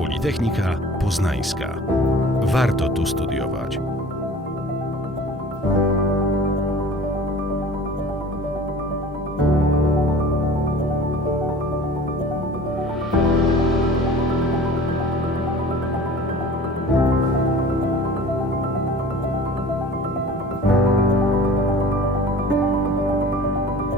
Politechnika Poznańska. Warto tu studiować.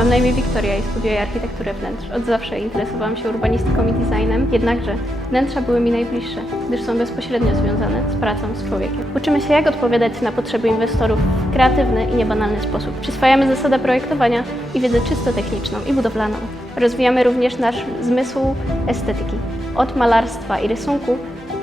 Mam na imię Wiktoria i studiuję architekturę wnętrz. Od zawsze interesowałam się urbanistyką i designem, jednakże wnętrza były mi najbliższe, gdyż są bezpośrednio związane z pracą z człowiekiem. Uczymy się, jak odpowiadać na potrzeby inwestorów w kreatywny i niebanalny sposób. Przyswajamy zasadę projektowania i wiedzę czysto techniczną i budowlaną. Rozwijamy również nasz zmysł estetyki, od malarstwa i rysunku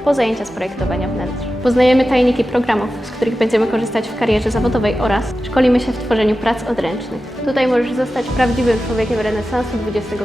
po zajęcia z projektowania wnętrz. Poznajemy tajniki programów, z których będziemy korzystać w karierze zawodowej oraz szkolimy się w tworzeniu prac odręcznych. Tutaj możesz zostać prawdziwym człowiekiem renesansu XXI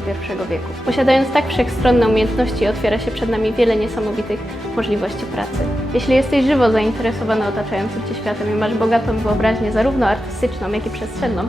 wieku. Posiadając tak wszechstronne umiejętności, otwiera się przed nami wiele niesamowitych możliwości pracy. Jeśli jesteś żywo zainteresowany otaczającym Cię światem i masz bogatą wyobraźnię zarówno artystyczną, jak i przestrzenną,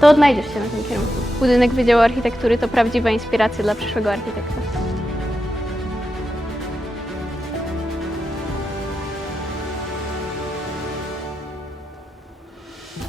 to odnajdziesz się na tym kierunku. Budynek Wydziału Architektury to prawdziwa inspiracja dla przyszłego architekta.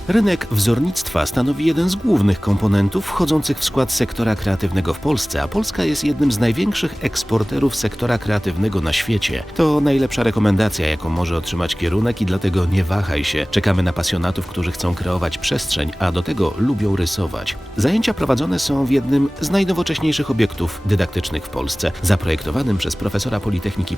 Rynek wzornictwa stanowi jeden z głównych komponentów wchodzących w skład sektora kreatywnego w Polsce, a Polska jest jednym z największych eksporterów sektora kreatywnego na świecie. To najlepsza rekomendacja, jaką może otrzymać kierunek i dlatego nie wahaj się. Czekamy na pasjonatów, którzy chcą kreować przestrzeń, a do tego lubią rysować. Zajęcia prowadzone są w jednym z najnowocześniejszych obiektów dydaktycznych w Polsce, zaprojektowanym przez profesora Politechniki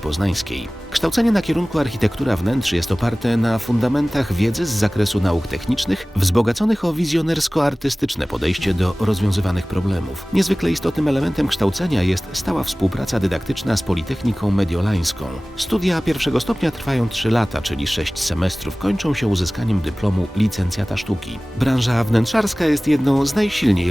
Poznańskiej. Kształcenie na kierunku architektura wnętrz jest oparte na fundamentach wiedzy z zakresu nauk technicznych, wzbogaconych o wizjonersko-artystyczne podejście do rozwiązywanych problemów. Niezwykle istotnym elementem kształcenia jest stała współpraca dydaktyczna z Politechniką Mediolańską. Studia pierwszego stopnia trwają 3 lata, czyli 6 semestrów, kończą się uzyskaniem dyplomu licencjata sztuki. Branża wnętrzarska jest jedną z najsilniej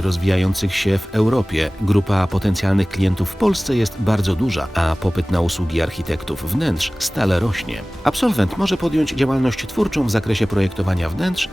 rozwijających się w Europie. Grupa potencjalnych klientów w Polsce jest bardzo duża, a popyt na usługi architektów wnętrz stale rośnie. Absolwent może podjąć działalność twórczą w zakresie projektowania wnętrz,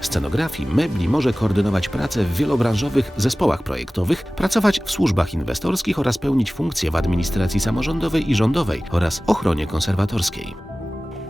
scenografii, mebli, może koordynować pracę w wielobranżowych zespołach projektowych, pracować w służbach inwestorskich oraz pełnić funkcje w administracji samorządowej i rządowej oraz ochronie konserwatorskiej.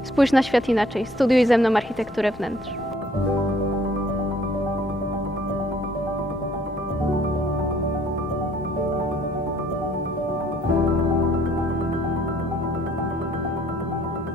Spójrz na świat inaczej, studiuj ze mną architekturę wnętrz.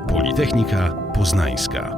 Politechnika Poznańska.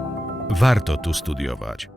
Warto tu studiować.